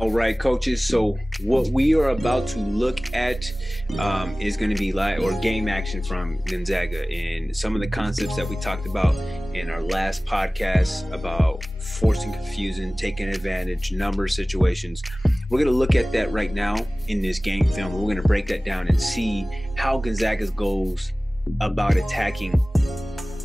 All right, coaches. So what we are about to look at um, is going to be live or game action from Gonzaga, and some of the concepts that we talked about in our last podcast about forcing confusion, taking advantage, number situations. We're going to look at that right now in this game film. We're going to break that down and see how Gonzaga goes about attacking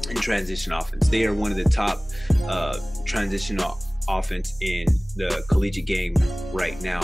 and transition offense. They are one of the top uh, transition offense in the collegiate game right now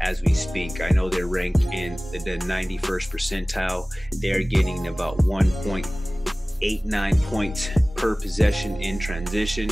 as we speak. I know they're ranked in the 91st percentile. They're getting about 1.89 points per possession in transition,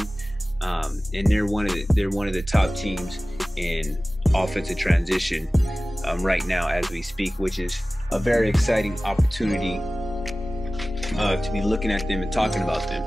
um, and they're one of the, they're one of the top teams in offensive transition um, right now as we speak, which is a very exciting opportunity uh, to be looking at them and talking about them.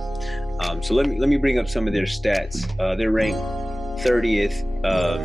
Um, so let me let me bring up some of their stats. Uh, they're ranked 30th um,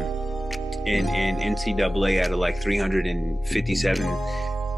in in NCAA out of like 357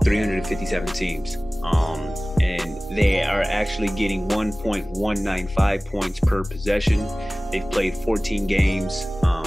357 teams, um, and they are actually getting 1.195 points per possession. They've played 14 games. Um,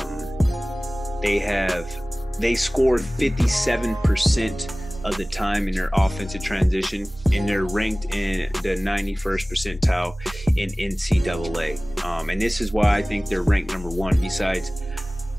they have they scored 57 percent of the time in their offensive transition, and they're ranked in the 91st percentile in NCAA. Um, and this is why I think they're ranked number one. Besides,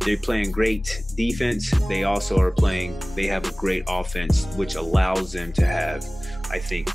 they're playing great defense. They also are playing. They have a great offense, which allows them to have, I think,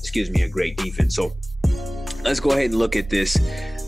excuse me, a great defense. So let's go ahead and look at this.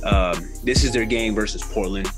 Um, this is their game versus Portland.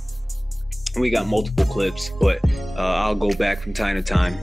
We got multiple clips, but uh, I'll go back from time to time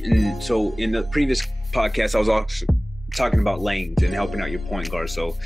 and so in the previous podcast, I was also talking about lanes and helping out your point guard. So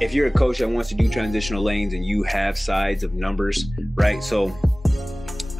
if you're a coach that wants to do transitional lanes and you have sides of numbers, right? So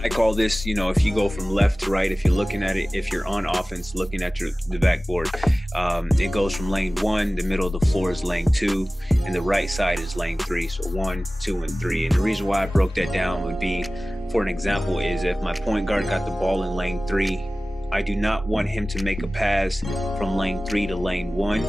I call this, you know, if you go from left to right, if you're looking at it, if you're on offense, looking at your the backboard, um, it goes from lane one, the middle of the floor is lane two, and the right side is lane three. So one, two, and three. And the reason why I broke that down would be, for an example, is if my point guard got the ball in lane three I do not want him to make a pass from lane three to lane one.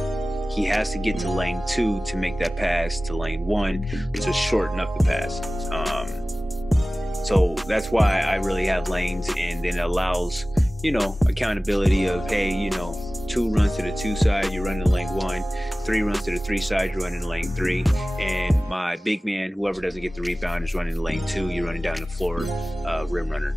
He has to get to lane two to make that pass to lane one to shorten up the pass. Um, so that's why I really have lanes, and then it allows you know accountability of hey, you know, two runs to the two side, you're running lane one. Three runs to the three side, you're running lane three. And my big man, whoever doesn't get the rebound, is running lane two. You're running down the floor, uh, rim runner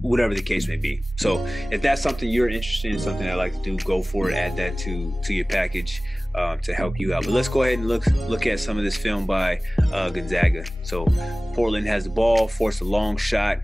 whatever the case may be. So if that's something you're interested in, something I like to do, go for it. Add that to to your package um, to help you out. But let's go ahead and look look at some of this film by uh, Gonzaga. So Portland has the ball, forced a long shot,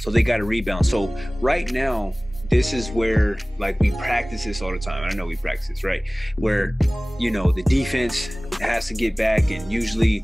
so they got a rebound. So right now. This is where, like, we practice this all the time. I know we practice this, right? Where, you know, the defense has to get back, and usually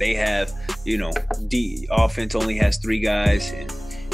they have, you know, the offense only has three guys, and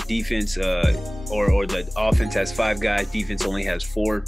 defense uh, or or the offense has five guys, defense only has four.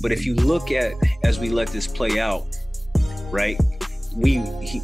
But if you look at as we let this play out, right? We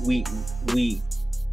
we we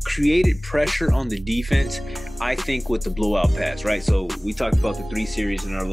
created pressure on the defense. I think with the blowout pass, right? So we talked about the three series in our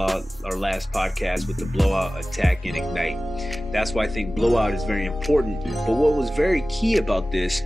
our last podcast with the blowout attack and ignite. That's why I think blowout is very important. But what was very key about this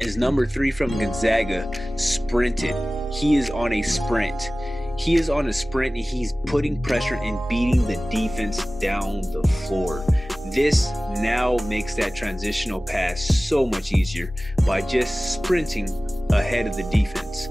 is number three from Gonzaga sprinted. He is on a sprint. He is on a sprint and he's putting pressure and beating the defense down the floor. This now makes that transitional pass so much easier by just sprinting ahead of the defense.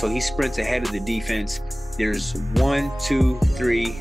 So he sprints ahead of the defense. There's one, two, three,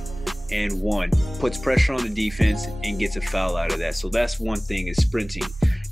and one. Puts pressure on the defense and gets a foul out of that. So that's one thing is sprinting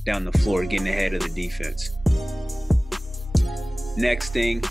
down the floor, getting ahead of the defense. Next thing,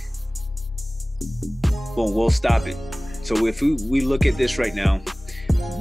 well, we'll stop it. So if we, we look at this right now,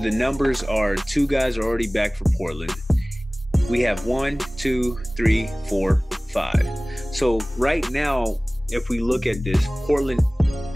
the numbers are two guys are already back for Portland. We have one, two, three, four, five. So right now, if we look at this, Portland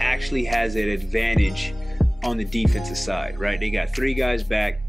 actually has an advantage on the defensive side, right? They got three guys back,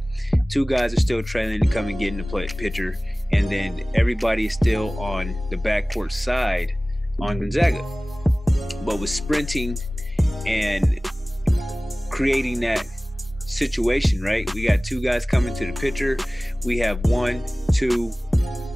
two guys are still trailing to come and get in the play pitcher, and then everybody is still on the backcourt side on Gonzaga. But with sprinting and creating that situation, right? We got two guys coming to the pitcher. We have one, two,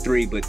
three, but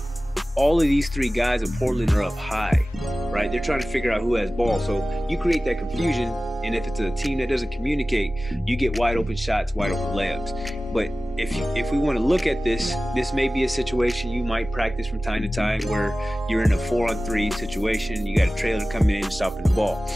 all of these three guys of Portland are up high, right? They're trying to figure out who has ball. So you create that confusion. And if it's a team that doesn't communicate, you get wide open shots, wide open layups. But if if we want to look at this, this may be a situation you might practice from time to time where you're in a four on three situation. You got a trailer coming in stopping the ball.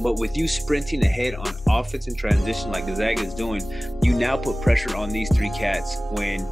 But with you sprinting ahead on offense and transition like Gonzaga is doing, you now put pressure on these three cats when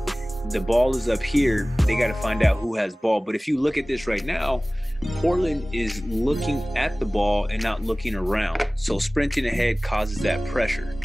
the ball is up here, they got to find out who has ball. But if you look at this right now, Portland is looking at the ball and not looking around. So sprinting ahead causes that pressure,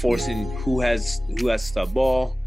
forcing who has who has the ball,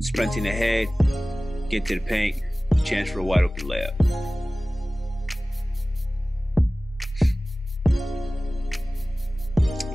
sprinting ahead, get to the paint, chance for a wide open layup.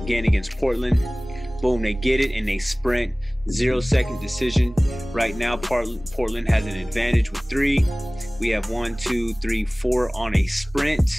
Again against Portland, boom, they get it and they sprint zero second decision. Right now, Portland has an advantage with three. We have one, two, three, four on a sprint.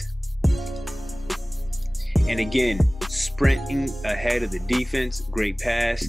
And again, sprinting ahead of the defense, great pass.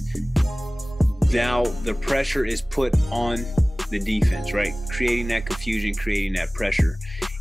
Now the pressure is put on the defense, right? Creating that confusion, creating that pressure.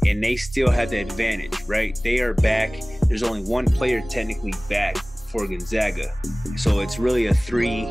And they still have the advantage, right? They are back. There's only one player technically back for Gonzaga. So it's really a three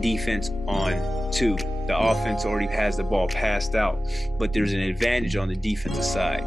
defense on two. The offense already has the ball passed out, but there's an advantage on the defensive side.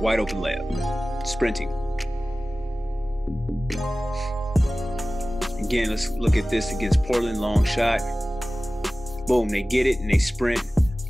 Wide open layup, sprinting. Again, let's look at this against Portland. Long shot. Boom, they get it and they sprint.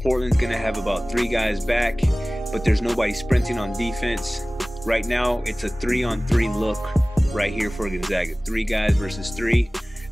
Portland's going to have about three guys back, but there's nobody sprinting on defense. Right now, it's a three on three look right here for Gonzaga. Three guys versus three.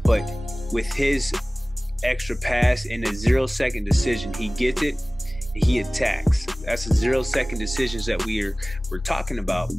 But with his extra pass and a zero second decision, he gets it, he attacks. That's the zero second decisions that we are we're talking about.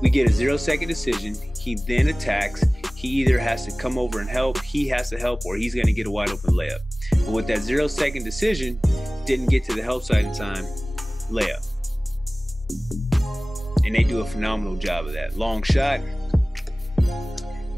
We get a zero second decision. He then attacks. He either has to come over and help, he has to help, or he's going to get a wide open layup. But with that zero second decision, didn't get to the help side in time, layup. And they do a phenomenal job of that. Long shot.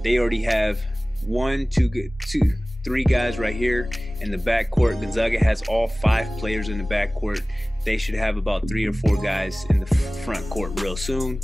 They already have one, two, two, three guys right here in the backcourt. Gonzaga has all five players in the backcourt. They should have about three or four guys in the front court real soon.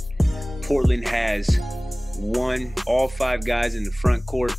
Portland has one, all five guys in the front court,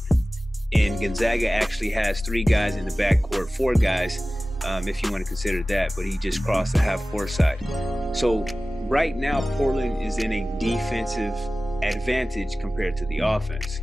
and Gonzaga actually has three guys in the backcourt, four guys, um, if you want to consider that. But he just crossed the half court side. So right now, Portland is in a defensive advantage compared to the offense.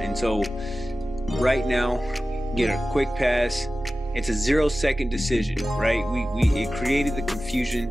And so right now, get a quick pass. It's a zero second decision, right? We, we it created the confusion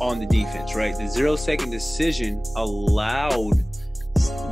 on the defense, right? The zero second decision allowed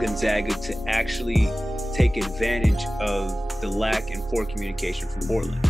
Gonzaga to actually take advantage of the lack in poor communication from Portland.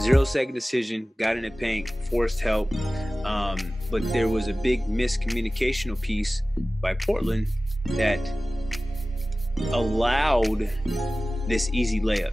Zero second decision, got in the paint, forced help, um, but there was a big miscommunicational piece by Portland that allowed this easy layup,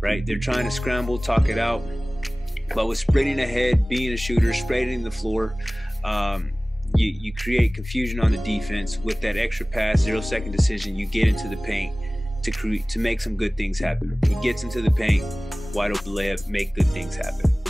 right? They're trying to scramble, talk it out, but with sprinting ahead, being a shooter, spreading the floor, um, you, you create confusion on the defense with that extra pass, zero second decision. You get into the paint to create to make some good things happen. He gets into the paint, wide open layup, make good things happen.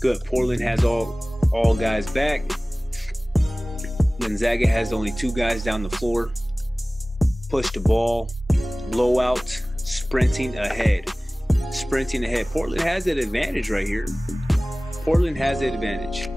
Good. Portland has all all guys back. Gonzaga has only two guys down the floor. Push the ball, blowout, sprinting ahead. Sprinting ahead. Portland has that advantage right here. Portland has that advantage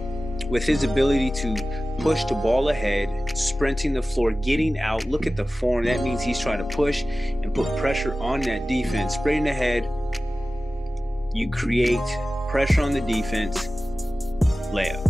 with his ability to push the ball ahead, sprinting the floor, getting out. Look at the form. That means he's trying to push and put pressure on that defense. Sprinting ahead, you create pressure on the defense, layup.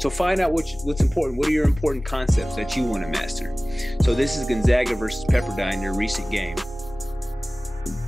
So find out what, what's important. What are your important concepts that you want to master? So this is Gonzaga versus Pepperdine, their recent game.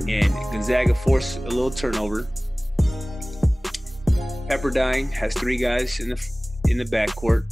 And Gonzaga forced a little turnover. Pepperdine has three guys in the in the backcourt,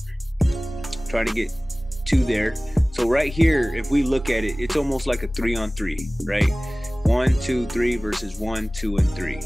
trying to get two there. So right here, if we look at it, it's almost like a three on three, right? One, two, three versus one, two, and three.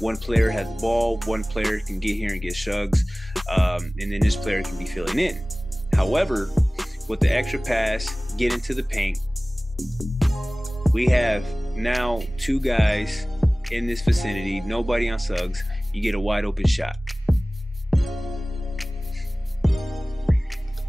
one player has the ball, one player can get here and get Suggs, um, and then this player can be filling in. However, with the extra pass, get into the paint, we have now two guys in this vicinity, nobody on Suggs. You get a wide open shot.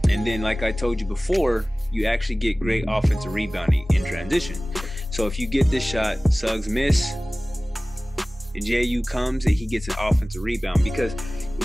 And then, like I told you before, you actually get great offensive rebounding in transition. So if you get this shot, Suggs miss, and JU comes and he gets an offensive rebound because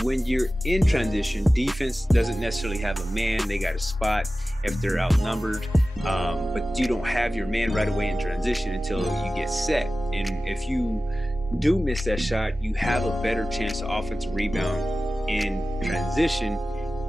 when you're in transition, defense doesn't necessarily have a man, they got a spot if they're outnumbered. Um, but you don't have your man right away in transition until you get set. And if you do miss that shot, you have a better chance of offensive rebound in transition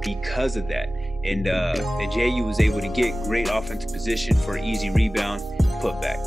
because of that. And uh, JU was able to get great offensive position for an easy rebound, put back.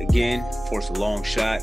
Again, force a long shot,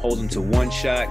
hold them to one shot.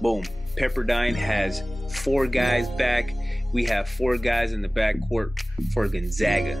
Boom. Pepperdine has four guys back. We have four guys in the backcourt for Gonzaga,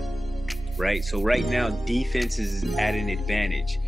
right? So right now, defense is at an advantage.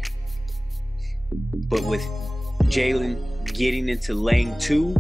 But with Jalen getting into lane two,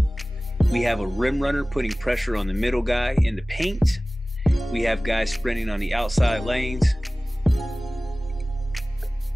we have a rim runner putting pressure on the middle guy in the paint. We have guys sprinting on the outside lanes.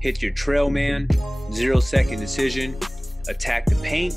Hit your trail man, zero second decision, attack the paint.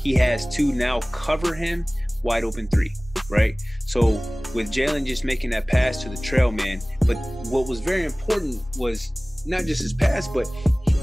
He has to now cover him, wide open three, right? So with Jalen just making that pass to the trail man, but what was very important was not just his pass, but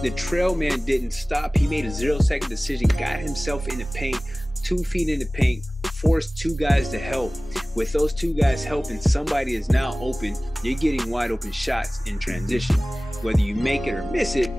the trail man didn't stop. He made a zero second decision, got himself in the paint, two feet in the paint, force two guys to help. With those two guys helping, somebody is now open. You're getting wide open shots in transition. Whether you make it or miss it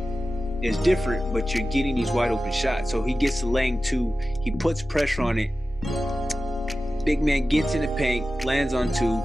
is different, but you're getting these wide open shots. So he gets the lane two, he puts pressure on it. Big man gets in the paint, lands on two,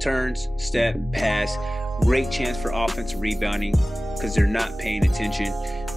turns, step, pass. Great chance for offensive rebounding because they're not paying attention.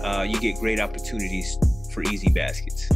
Uh, you get great opportunities for easy baskets.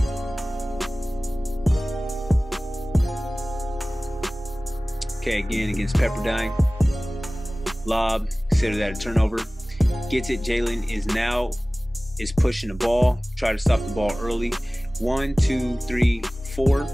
Okay, again against Pepperdine. Lob, consider that a turnover. Gets it. Jalen is now is pushing the ball. Try to stop the ball early. One, two, three, four.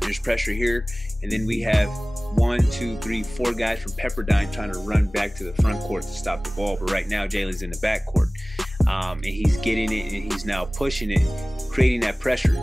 There's pressure here. And then we have one, two, three, four guys from Pepperdine trying to run back to the front court to stop the ball. But right now, Jalen's in the back court. Um, and he's getting it and he's now pushing it, creating that pressure.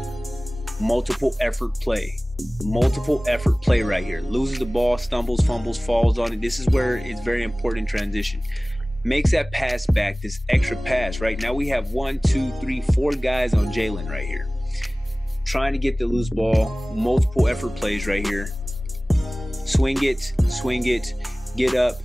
Multiple effort play. Multiple effort play right here. Loses the ball, stumbles, fumbles, falls on it. This is where it's very important transition. Makes that pass back, this extra pass. Right now we have one, two, three, four guys on Jalen right here. Trying to get the loose ball. Multiple effort plays right here swing it, swing it, get up,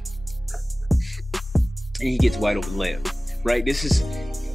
and he gets wide open layup. Right? This is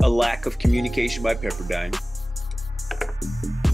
a lack of communication by Pepperdine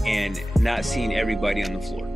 and not seeing everybody on the floor.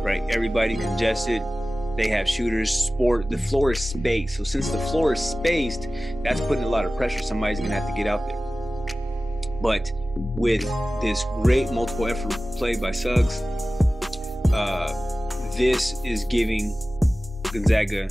Right? Everybody congested. They have shooters, sport. The floor is spaced. So since the floor is spaced, that's putting a lot of pressure. Somebody's gonna have to get out there. But with this great multiple effort play by Suggs, uh, this is giving Gonzaga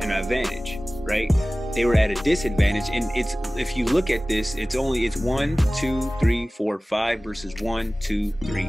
an advantage, right? They were at a disadvantage, and it's if you look at this, it's only it's one, two, three, four, five versus one, two, three,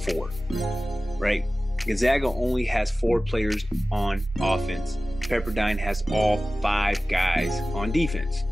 four, right? Gonzaga only has four players on offense. Pepperdine has all five guys on defense.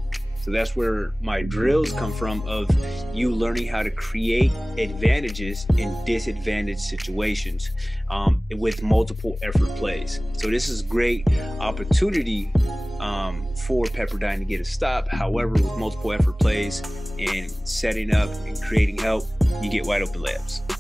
So that's where my drills come from of you learning how to create advantages in disadvantaged situations um, with multiple effort plays. So this is a great opportunity um, for Pepperdine to get a stop. However, with multiple effort plays and setting up and creating help, you get wide open layups.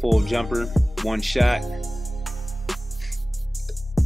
Pull jumper, one shot.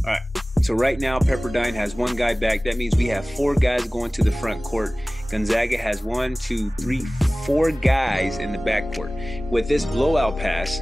All right. So right now, Pepperdine has one guy back. That means we have four guys going to the front court. Gonzaga has one, two, three, four guys in the back court. With this blowout pass,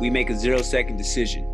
we make a zero second decision.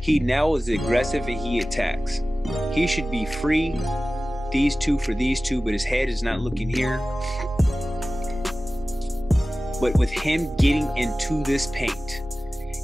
He now is aggressive and he attacks. He should be free. These two for these two, but his head is not looking here. But with him getting into this paint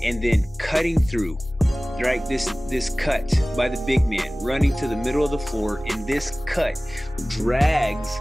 and then cutting through, right? This this cut by the big man running to the middle of the floor, and this cut drags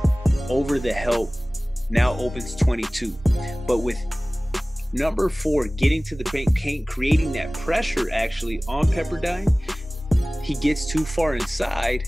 over the help. Now opens 22. But with number four getting to the paint, creating that pressure actually on Pepperdine, he gets too far inside.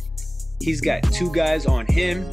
He's got two guys on him.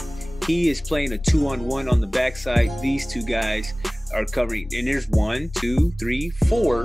He is playing a two on one on the backside. These two guys are covering, and there's one, two, three, four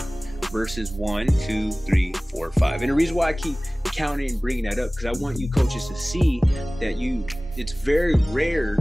versus one, two, three, four, five. And the reason why I keep counting and bringing that up because I want you coaches to see that you. It's very rare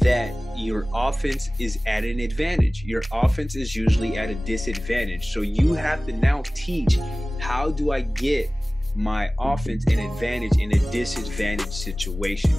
that your offense is at an advantage. Your offense is usually at a disadvantage. So you have to now teach how do I get my offense an advantage in a disadvantage situation.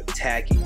Attacking,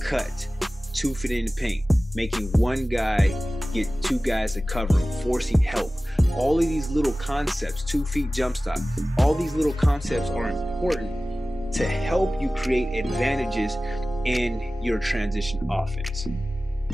cut, two feet in the paint, making one guy get two guys to cover him, forcing help. All of these little concepts, two feet jump stop, all these little concepts are important to help you create advantages in your transition offense.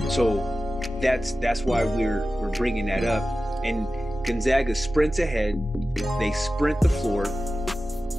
So that's that's why we're we're bringing that up. And Gonzaga sprints ahead. They sprint the floor.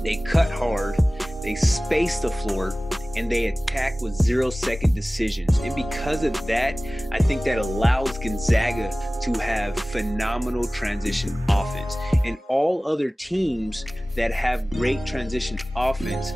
They cut hard. They space the floor and they attack with zero second decisions. And because of that, I think that allows Gonzaga to have phenomenal transition offense. And all other teams that have great transition offense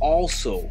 also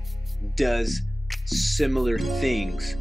does similar things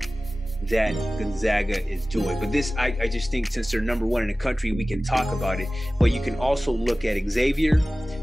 that Gonzaga is doing. But this, I, I, just think since they're number one in the country, we can talk about it. But you can also look at Xavier,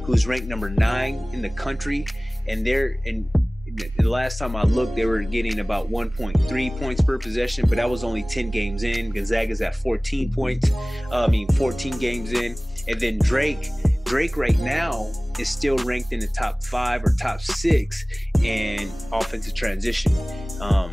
who's ranked number nine in the country, and they're in. The last time I looked, they were getting about 1.3 points per possession, but that was only 10 games in. Gonzaga's at 14 points. Uh, I mean, 14 games in, and then Drake. Drake right now is still ranked in the top five or top six in offensive transition. Um,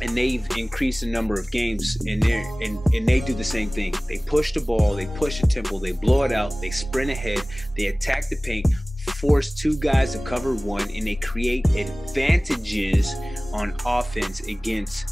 and they've increased the number of games and and they do the same thing. They push the ball, they push the tempo, they blow it out, they sprint ahead, they attack the paint, force two guys to cover one, and they create advantages on offense against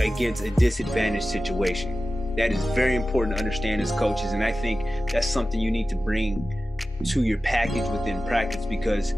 against a disadvantaged situation. That is very important to understand as coaches, and I think that's something you need to bring to your package within practice because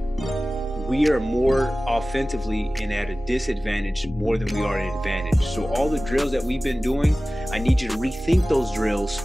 we are more offensively and at a disadvantage more than we are at an advantage. So all the drills that we've been doing, I need you to rethink those drills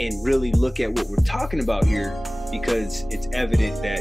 and really look at what we're talking about here because it's evident that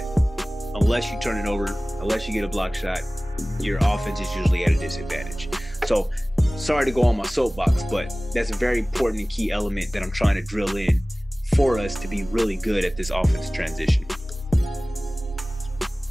unless you turn it over, unless you get a block shot, your offense is usually at a disadvantage. So sorry to go on my soapbox, but that's a very important and key element that I'm trying to drill in for us to be really good at this offense transition.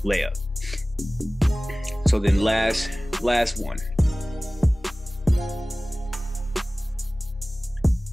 Layup. So then last last one.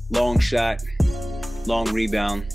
Long shot, long rebound.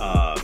Um,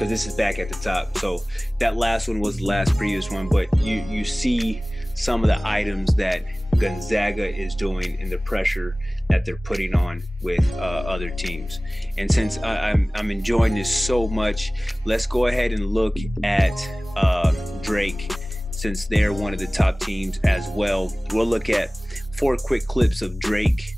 because this is back at the top. So that last one was the last previous one, but you you see some of the items that Gonzaga is doing and the pressure that they're putting on with uh, other teams. And since I, am I'm, I'm enjoying this so much, let's go ahead and look at uh, Drake since they're one of the top teams as well. We'll look at four quick clips of Drake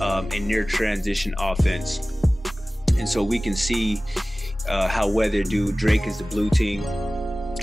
um, and their transition offense. And so we can see uh, how weather do. Drake is the blue team.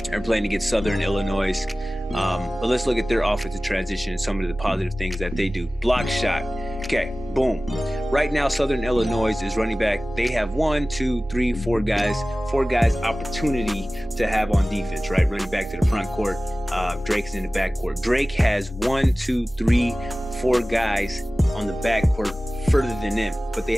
They're playing against Southern Illinois. Um, but let's look at their offensive transition and some of the positive things that they do. Block shot. Okay, boom. Right now, Southern Illinois is running back. They have one, two, three, four guys, four guys opportunity to have on defense, right? Running back to the front court. Uh, Drake is in the back court. Drake has one, two, three, four guys on the back court further than them, but they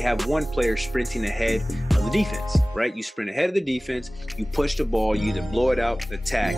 have one player sprinting ahead of the defense, right? You sprint ahead of the defense, you push the ball, you either blow it out, attack,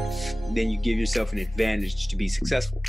then you give yourself an advantage to be successful.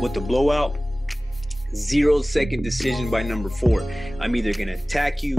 With the blowout, zero second decision by number four. I'm either going to attack you,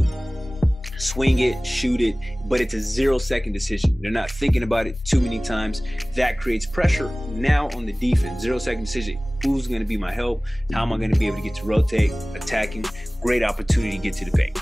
swing it, shoot it, but it's a zero second decision. They're not thinking about it too many times. That creates pressure now on the defense. Zero second decision. Who's going to be my help? How am I going to be able to get to rotate, attacking? Great opportunity to get to the paint.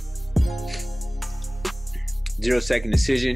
Zero second decision,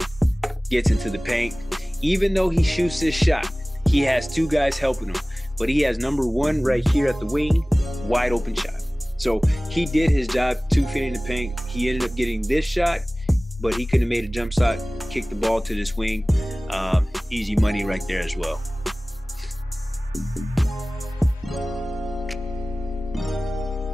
gets into the paint. Even though he shoots this shot, he has two guys helping him. but he has number one right here at the wing, wide open shot. So he did his job, two feet in the paint. He ended up getting this shot, but he could have made a jump shot, kicked the ball to this wing. Um, easy money right there as well.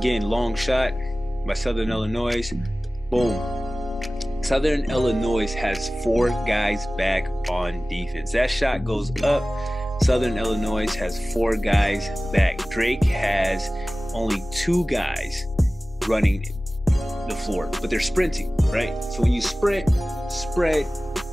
Again, long shot by Southern Illinois. Boom. Southern Illinois has four guys back on defense. That shot goes up. Southern Illinois has four guys back. Drake has only two guys running the floor, but they're sprinting, right? So when you sprint, spread,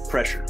pressure.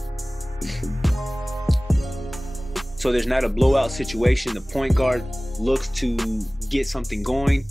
So there's not a blowout situation. The point guard looks to get something going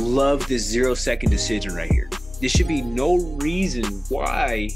love this zero second decision right here. There should be no reason why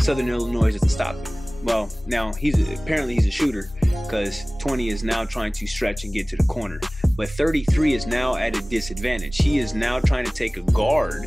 Southern Illinois doesn't stop him. Well, now he's apparently he's a shooter because 20 is now trying to stretch and get to the corner, but 33 is now at a disadvantage. He is now trying to take a guard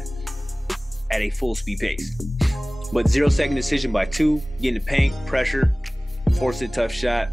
at a full speed pace. But zero second decision by two, getting the paint, pressure, force a tough shot.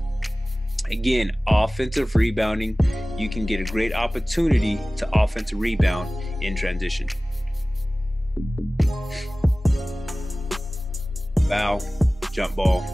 Again, offensive rebounding you can get a great opportunity to offensive rebound in transition. Foul, jump ball,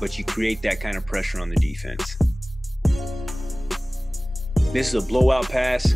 but you create that kind of pressure on the defense. This is a blowout pass.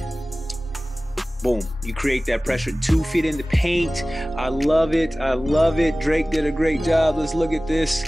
Boom, you create that pressure. Two feet in the paint. I love it. I love it. Drake did a great job. Let's look at this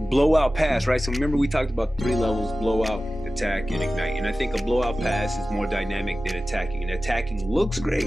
blowout pass, right? So remember we talked about three levels blowout, attack, and ignite. And I think a blowout pass is more dynamic than attacking. And attacking looks great,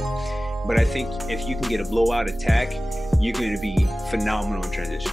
but I think if you can get a blowout attack, you're going to be phenomenal in transition.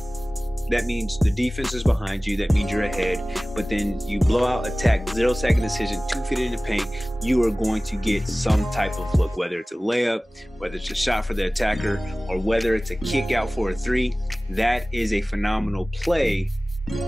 That means the defense is behind you. That means you're ahead. But then you blow out attack, zero second decision, two feet in the paint. You are going to get some type of look, whether it's a layup, whether it's a shot for the attacker, or whether it's a kick out for a three. That is a phenomenal play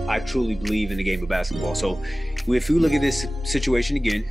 I truly believe in the game of basketball. So if you look at this situation again,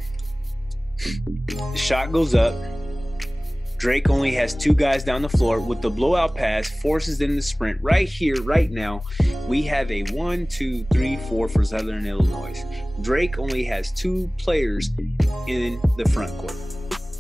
the shot goes up. Drake only has two guys down the floor with the blowout pass, forces them to sprint. Right here, right now, we have a one, two, three, four for Southern Illinois. Drake only has two players in the front court.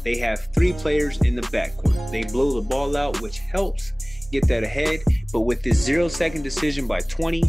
They have three players in the back court. They blow the ball out, which helps get that ahead. But with this zero second decision by 20,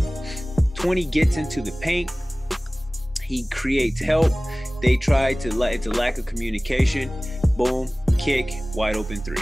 20 gets into the paint. He creates help. They try to let it's a lack of communication. Boom, kick, wide open three.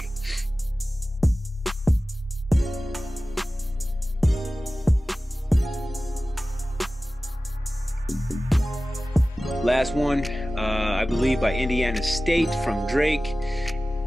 Last one, uh, I believe, by Indiana State from Drake.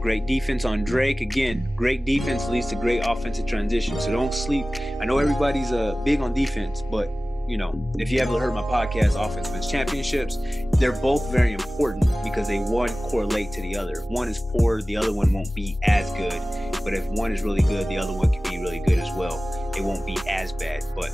Great defense on Drake. Again, great defense leads to great offensive transition. So don't sleep. I know everybody's uh, big on defense, but you know, if you haven't heard my podcast, Offense Wins Championships, they're both very important because they one correlate to the other. One is poor, the other one won't be as good. But if one is really good, the other one can be really good as well. It won't be as bad. But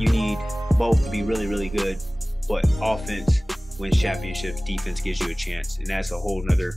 you need both to be really, really good. But offense wins championships, defense gives you a chance. And that's a whole nother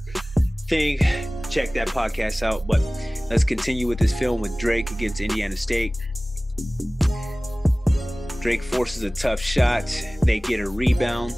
thing. Check that podcast out. But let's continue with this film with Drake against Indiana State. Drake forces a tough shot. They get a rebound.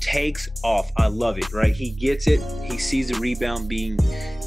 Takes off. I love it, right? He gets it. He sees the rebound being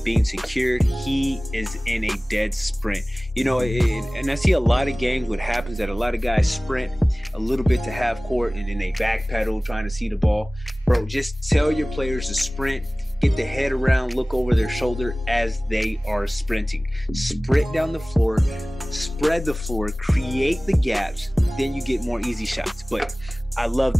being secured. He is in a dead sprint. You know, it, and I see a lot of games what happens that a lot of guys sprint a little bit to half court and then they backpedal trying to see the ball. Bro, just tell your players to sprint get the head around, look over their shoulder as they are sprinting. Sprint down the floor, spread the floor, create the gaps, then you get more easy shots. But I love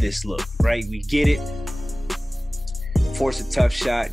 this look, right? We get it, force a tough shot.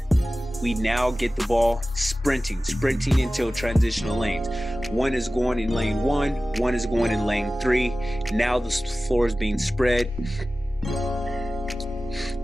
We now get the ball sprinting, sprinting until transitional lanes. One is going in lane one, one is going in lane three. Now the floor is being spread.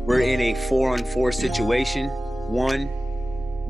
We're in a four on four situation one,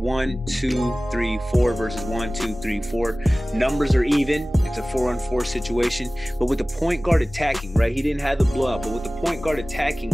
one, two, three, four versus one, two, three, four. Numbers are even. It's a four on four situation. But with the point guard attacking, right? He didn't have the blowout, but with the point guard attacking,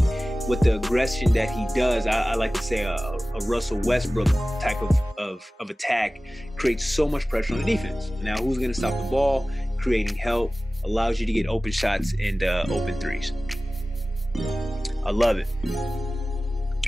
with the aggression that he does, I, I like to say a, a, Russell Westbrook type of, of, of attack creates so much pressure on the defense. Now, who's going to stop the ball? Creating help allows you to get open shots and uh, open threes. I love it.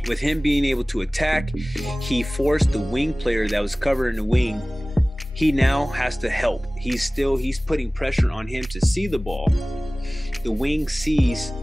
With him being able to attack, he forced the wing player that was covering the wing. He now has to help. He's still he's putting pressure on him to see the ball. The wing sees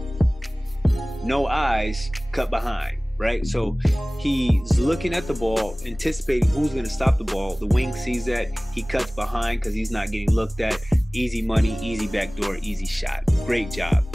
no eyes cut behind, right? So he's looking at the ball, anticipating who's going to stop the ball. The wing sees that. He cuts behind because he's not getting looked at. Easy money, easy backdoor, easy shot. Great job.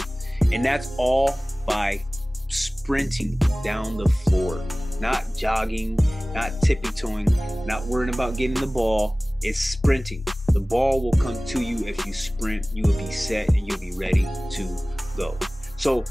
And that's all by sprinting down the floor, not jogging, not tippy toeing, not worrying about getting the ball. It's sprinting. The ball will come to you if you sprint. You will be set and you'll be ready to go. So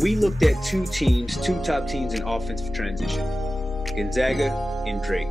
we looked at two teams, two top teams in offensive transition Gonzaga and Drake.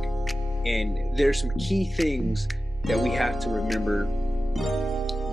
And there's some key things that we have to remember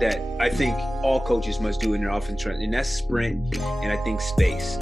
that I think all coaches must do in their offense, and that's sprint and I think space.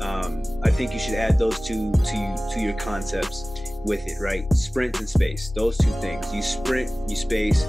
Um, I think you should add those two to to your concepts with it, right? Sprint and space, those two things. You sprint, you space,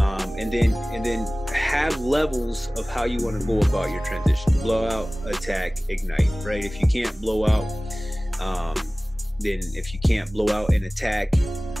um, and then and then have levels of how you want to go about your transition. Blowout, attack, ignite, right? If you can't blow out, um, then if you can't blow out and attack,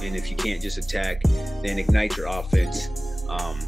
and if you can't just attack, then ignite your offense. Um,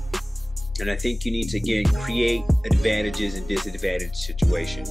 and I think you need to again create advantages and disadvantage situation.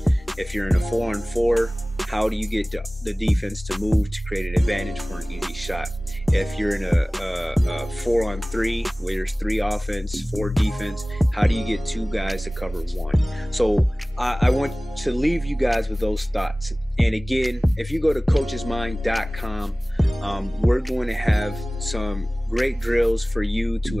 If you're in a four on four, how do you get the defense to move to create an advantage for an easy shot? If you're in a, a, a, four on three, where there's three offense, four defense, how do you get two guys to cover one? So I, I want to leave you guys with those thoughts. And again, if you go to coachesmind.com, um, we're going to have some great drills for you to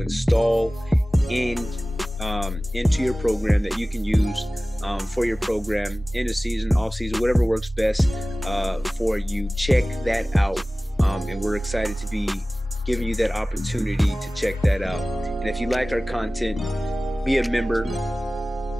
install in um, into your program that you can use um, for your program in the season, off season, whatever works best uh, for you. Check that out, um, and we're excited to be giving you that opportunity to check that out. And if you like our content, be a member.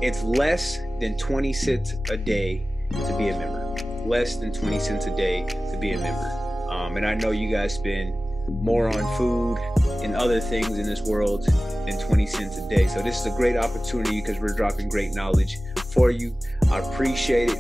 It's less than 20 cents a day to be a member. Less than 20 cents a day to be a member. Um, and I know you guys spend more on food and other things in this world than 20 cents a day. So this is a great opportunity because we're dropping great knowledge for you. I appreciate it.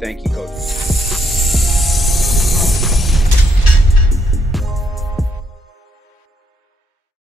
Thank you, coach.